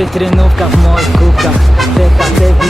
Cytrynówka w moich kubkach THC w bibułkach Carhartt na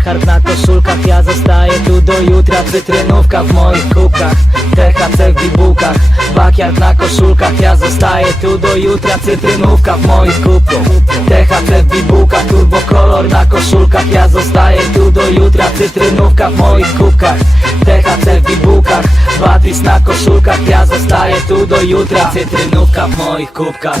koszulkach Ja zostaję tu do jutra Cytrynówka w moich kubkach THC w bibułkach Backyard na koszulkach Ja zostaję tu do jutra Cytrynówka w moich kubkach THC w bibułkach Turbo kolor na koszulkach Ja zostaję tu do jutra Cytrynówka w moich kubkach THC w bibułkach Batris na koszulkach Ja zostaję tu do jutra Cytrynówka w moich kubkach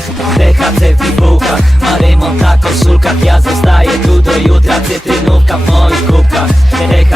THC w bibułkach Marymont na koszulkach Ja zostaję tu do jutra Cytrynówka w moich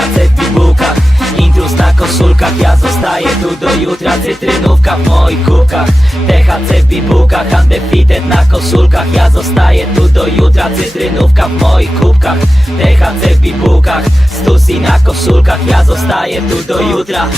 THC w bibułkach Intrus na koszulkach Ja zostaję tu do jutra. Cytrynówka w moich kubkach THC w bibułkach Undefeated na koszulkach. Ja zostaję tu do jutra. Cytrynówka w moich kubkach. THC w bibułkach Stussy na koszulkach. Ja zostaję tu do jutra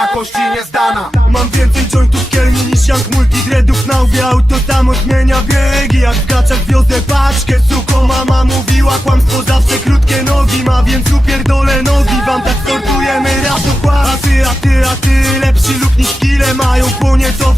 jakości niezdana Mam więcej jointów kielni niż Young Multidreadów na łbie Auto tam odmienia biegi. Jak w gaciach wiozę paczkę Suko mama mówiła kłamstwo zawsze krótkie nogi Ma więc upierdolę nogi. Wam tak sortujemy raz do A ty, a ty, a ty lepszy lub niż kile mają po nieco